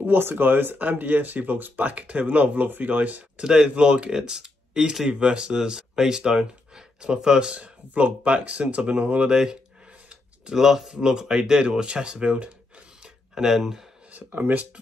What's up guys, I'm Vlogs back to another vlog for you guys. Today's vlog, it's Eastleigh versus Maidstone. It's my first vlog back since I've been on holiday. The last vlog I did was Chesterfield. And then I missed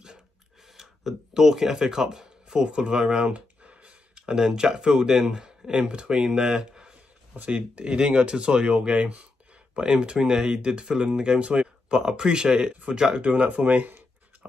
the Dorking FA Cup fourth quarter round. And then Jack filled in, in between there. Obviously, he didn't go to the Solihull game. But in between there, he did fill in the game for me. But I appreciate it for Jack doing that for me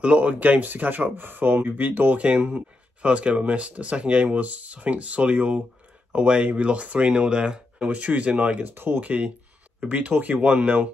a lot of games to catch up from. We beat Dorking, first game I missed. The second game was, I think, Solihull away. We lost 3-0 there. It was Tuesday night against Torquay. We beat Torquay 1-0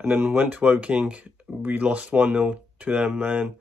and then went to Woking. We lost 1-0 to them. And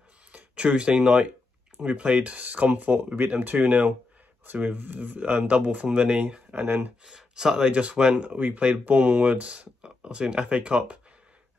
Tuesday night, we played Scunthorpe. We beat them 2-0. So we've um, double from Vinny. And then Saturday just went, we played Bournemouth obviously in FA Cup.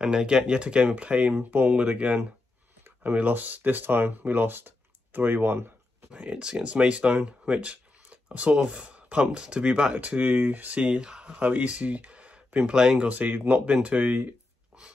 And again, yet again, we're playing Bournemouth again and we lost this time we lost 3-1 it's against Maidstone which I'm sort of pumped to be back to see how easy been playing. Obviously not been to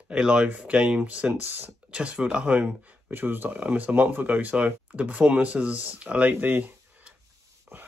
a live game since Chesterfield at home which was like almost a month ago. So the performances lately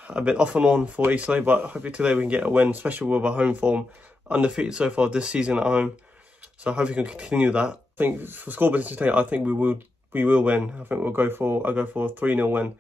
a bit off and on for Eastleigh but hopefully today we can get a win especially with our home form. Undefeated so far this season at home. So I hope we can continue that. I think for score today I think we will we will win. I think we'll go for I'll go for a 3 0 win.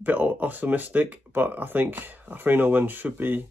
A bit optimistic, but I think a 3 0 win should be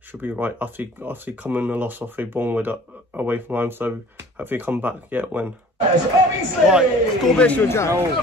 should be right after after coming a loss off a Bournemouth away from home. So hopefully come back get win. Right, score prediction, Jack. Oh.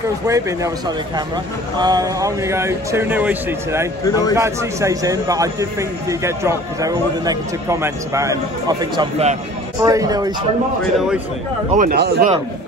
Feels weird being the other side of the camera. Uh, I'm going to go 2 0 Eastleigh today. I'm glad Cisse's in, but I did think he get dropped because there were all the negative comments about him. I think it's unfair. 3 0 Eastleigh. 3 0 Eastleigh. I went that as well. Nil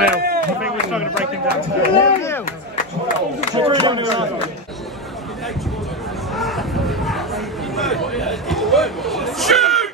nil. I think we're still going to break him down. Nil nil. Shoot!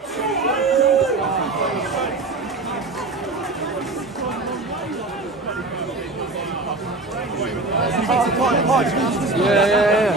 Yeah, yeah,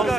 yeah.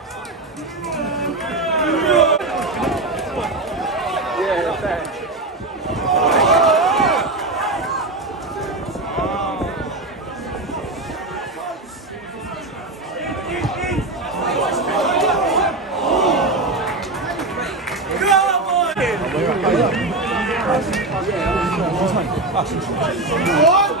I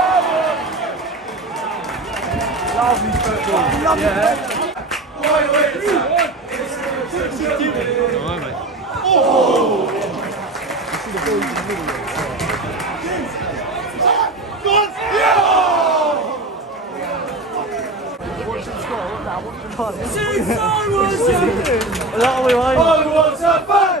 want a fan!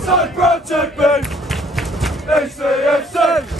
So proud to be ACFC!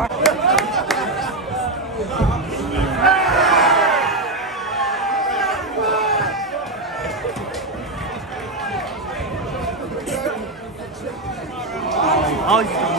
Oh,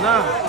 that.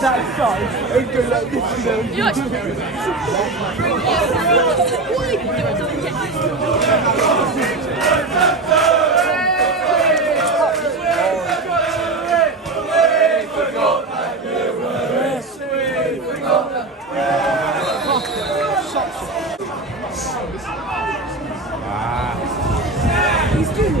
Go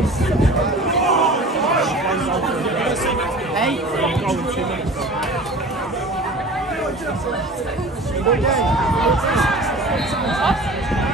up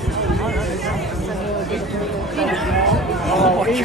Oh, easy.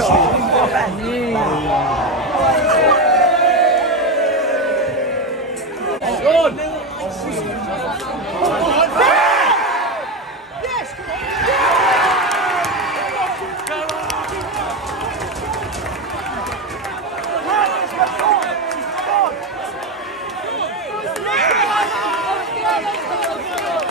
Oh, good.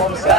Ponce.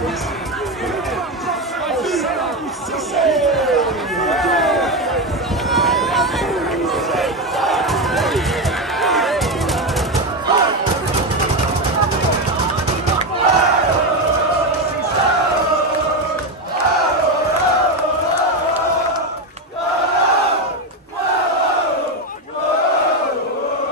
That's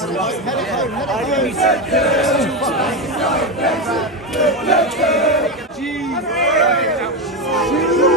the victory?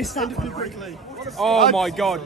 How the fuck hard to miss that one quickly? Oh my god.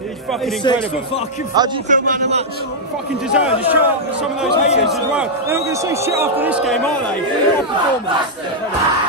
He's fucking incredible. How do you feel man of match? fucking deserved. Just shut up some of those haters as well. They're not going to say shit after this game, are they? What a performance.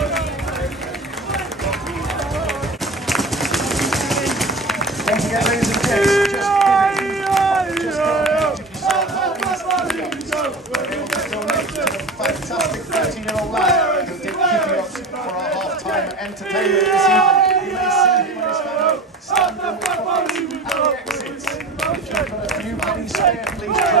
Entertainment this evening. You may see him and his family standing in the front at the exits. If you've got a few pennies spare, please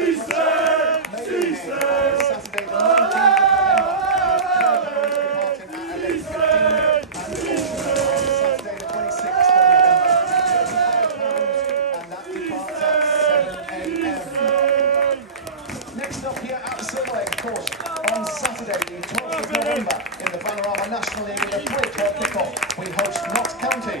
the Vanarama National League in the 3 o'clock kickoff, we host Notts County.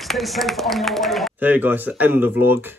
Stay safe on your way home. There you go, the end of the vlog.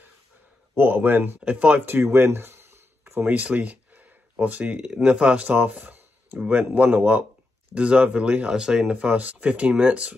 What a win. A 5-2 win from Eastleigh. Obviously, in the first half, we went 1-0 up. Deservedly, I say, in the first 15 minutes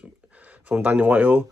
from Daniel Whitehall.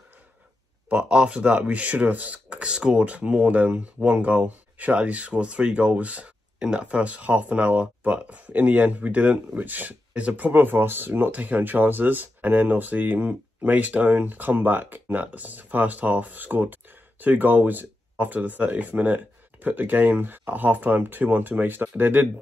But after that, we should have scored more than one goal. Should have scored three goals in that first half an hour. But in the end, we didn't, which is a problem for us. We're not taking our chances. And then obviously, Maidstone come back in that first half, scored two goals after the 30th minute. Put the game at half time 2 1 to Maidstone. They did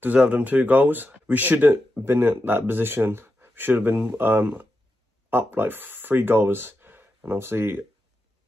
deserve them two goals. We shouldn't have been in that position. We should have been um, up like three goals. And obviously,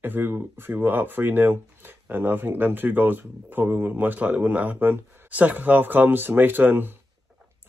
if we if we were up 3 0, and I think them two goals probably most likely wouldn't happen. Second half comes, Mason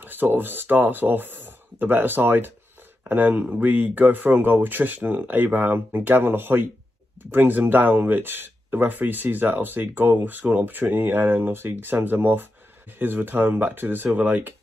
sort of starts off the better side, and then we go through and goal with Tristan Abraham, and Gavin Hoyte brings him down, which the referee sees that obviously goal scoring opportunity, and then obviously sends him off. His return back to the Silverlake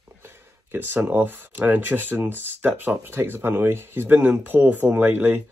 gets sent off, and then Tristan steps up, takes a penalty. He's been in poor form lately,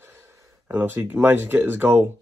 and obviously manages to get his goal,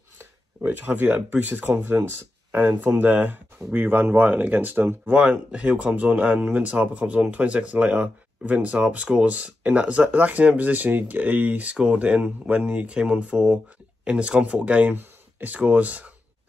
which hopefully that boosts his confidence. And from there, we ran Ryan against them. Ryan Hill comes on, and Vince Harper comes on. 20 seconds later, Vince Harper scores in that exa- exactly same position he, he scored in when he came on for in the Scunthorpe game. He scores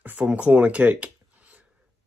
from corner kick.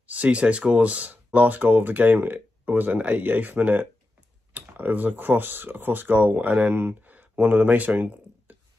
Cisse scores last goal of the game. It was an 88th minute. It was a cross a cross goal, and then one of the Mason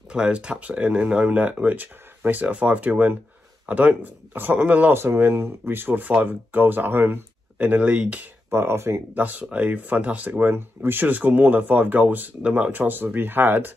players taps it in in own net, which makes it a 5-2 win. I don't, I can't remember the last time when we scored five goals at home in the league, but I think that's a fantastic win. We should have scored more than five goals, the amount of chances we had,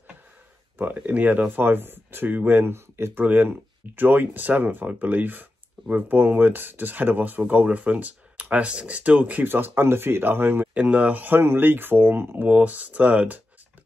but in the end, a 5-2 win is brilliant. Joint seventh, I believe, with Bournemouth just ahead of us for goal difference. It still keeps us undefeated at home. In the home league form was third.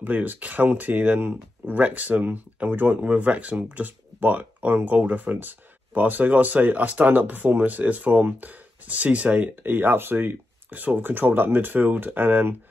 I believe it was County, then Wrexham, and we joined with Wrexham just by on goal difference. But so I gotta say, our stand-up performance is from Cisse. He absolutely sort of controlled that midfield, and then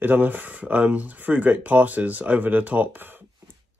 he done a um, three great passes over the top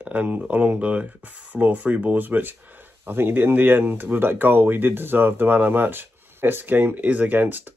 and along the floor, three balls, which I think in the end with that goal. He did deserve the man of the match. Next game is against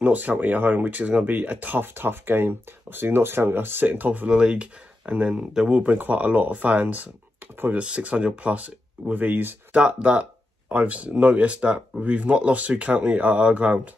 Notts County at home, which is going to be a tough, tough game. Obviously, Notts County are sitting top of the league, and then there will bring quite a lot of fans, probably 600 plus with ease. That that I've noticed that we've not lost to County at our ground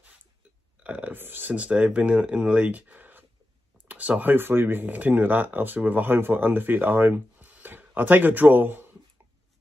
uh, since they've been in, in the league. So hopefully we can continue that. Obviously, with a home for undefeated at home. I'll take a draw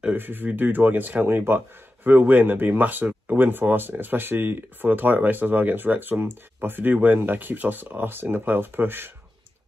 if, if we do draw against County, but if we win, it'd be a massive a win for us, especially for the title race as well against Wrexham. But if we do win, that keeps us us in the playoffs push.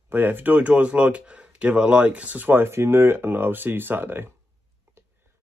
But yeah, if you do enjoy this vlog, give it a like, subscribe if you're new, and I'll see you Saturday.